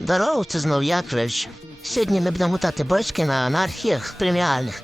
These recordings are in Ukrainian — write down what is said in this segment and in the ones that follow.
Здорово, це знов Яковлевич. Сьогодні ми будемо гутати бочки на анархіях преміальних.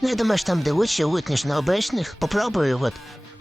Ну, я думаю, що там, лучше лут, ніж на обичних, попробую, от.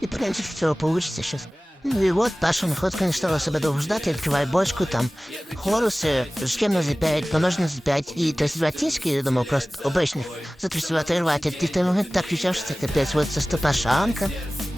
І в принципі, цього получиться щось. Ну і от, перша находка не стала себе довго ждати, відкриваю бочку, там хоруси, шкемно за 5, помножено за 5, і 32 тіски, я думав, просто обичних, за 32 рвати. Ти той момент так кричав, що це капець, от це 101 анка.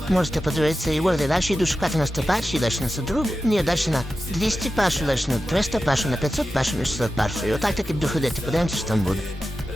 Можете подивитися і і далі йду шукати на 101, далі на 102, ні, далі на 201, далі на 301, на 501, на 601. І отак таки буду ходити, подивимося, що там буде.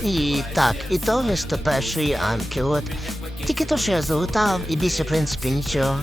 І так, і то не 101 анки, от. Тільки то, що я залутав, і більше, в принципі, нічого.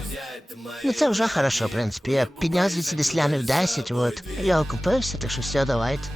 Ну це вже хорошо, в принципі. Я підняв звідси десь лямів 10, от. Я окупився, так що все, давайте.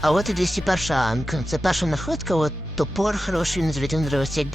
А от і 201 анка. Це перша находка, от топор хороший, незвітний дровосек,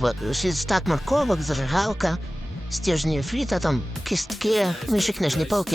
стак морковок, зажигалка, стержні фріта, там кістки,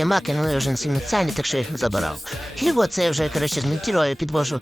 і маки, ну вже не сильно цінні, так що їх забирав. І от це я вже, коротше, змонтірую, підвожу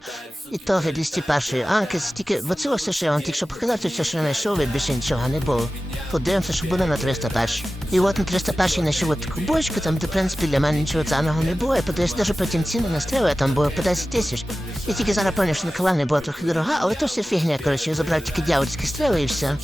ітоги 201 анки, тільки в все, що я вам тільки що показав, це все, що знайшов, і більше нічого не було. Подивимося, що буде на 301. І от на 301 я знайшов от таку бочку, там, де, в принципі, для мене нічого цінного не було. Я подивився, навіть потім ціни настріли, там було по 10 тисяч. І тільки зараз поняв, що на не була трохи дорога, але то все фігня, коротше, я забрав тільки дьявольські стріли і все.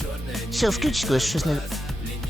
Все, включилось, щось не...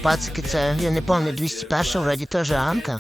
Пацики, це, я не пам'ятаю, 201 вроді теж Анка.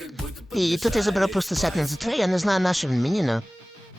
І тут я забрав просто сет за три, я не знаю, на що він мені, ну.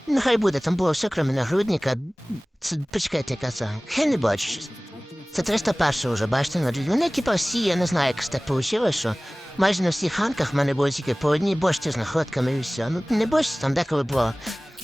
Нехай буде, там було все, крім нагрудника. Це, почекайте, яка це. Я не бачу. Це 301 вже, бачите, на Вони типа всі, я не знаю, як так вийшло, що майже на всіх ханках в мене було тільки по одній бочці з находками і все. Ну, не бочці, там деколи було.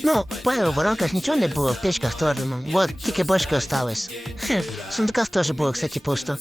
Ну, в воронках нічого не було, в печках теж, ну, от, тільки бочка осталась. Хе, в сундуках теж було, кстати, пусто.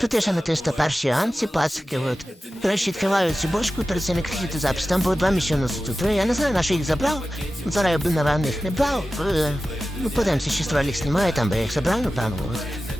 Тут ще на 301 анці, пацики, от. Коротше, відкриваю цю бочку, перед цим як запис. Там було два місяці тут. Я не знаю, на що їх забрав. Зараз я б, напевно, їх не брав. Е, Ну, подивимося, що ролик знімає, там би їх забрав, напевно.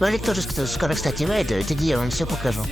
Ролик теж скоро, кстати, вийде, тоді я вам все покажу.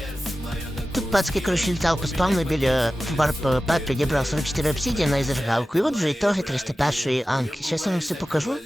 Тут пацки, коротше, літав по спавну біля бар пап підібрав 44 обсідіана і зажигалку. І от вже ітоги 301 анки. Щас я вам все покажу.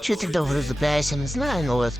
Чи так довго роздупляюся, не знаю, ну от.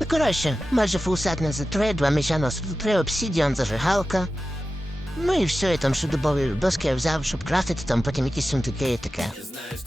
Ну, коротше, майже фулсет на Z3, два меча на 3 обсідіан, зажигалка. Ну і все, і там ще дубові доски я взяв, щоб крафтити, там потім якісь сундуки і таке.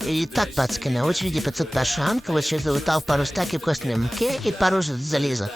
І так, пацки, на очереді 501 анка, от ще залутав пару стаків костної муки і пару заліза.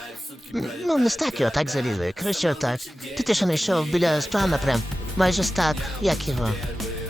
Ну, не стаків, а так залізо. Коротше, отак. Тут я ще знайшов біля справа прям, майже стак, як його.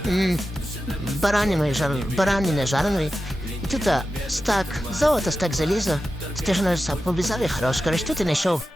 М, жар... баранини жареної. І тут стак золота, стак заліза. Тут я ж не сам побізав і хорош. Коротше, тут я знайшов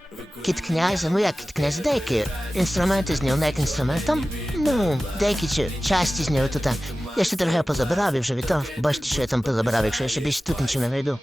кіт князя, ну як кіт князя, деякі інструменти з нього, не як інструмент. Там, ну, деякі чи, часті з нього тут. Я ще дороге позабирав і вже віддав. Бачите, що я там позабирав, якщо я ще більше тут нічого не знайду.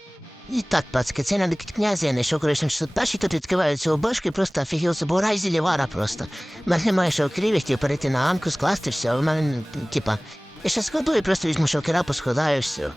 І так, пацки, це кіт князя, я знайшов, коротше, 601 тут відкриваю цю бошку просто офігел собою рай зілівара просто. Мене немає що хотів перейти на анку, скласти все, а мене, типа, я ще складу і просто візьму шокера, поскладаю все.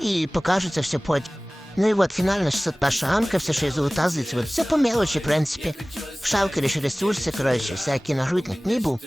І покажу це все потім. Ну і от фінальна 601 анка, все, що я золота звідси, все по мелочі, в принципі. В шавкері ще ресурси, коротше, всякі нагрудник не був.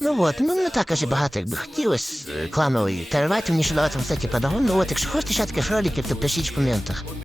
Ну от, ну не так аж і багато, як би хотілося кланової. Та давайте мені ще давати вам, кстати, подагон. Ну от, якщо хочете ще таких роликів, то пишіть в коментах.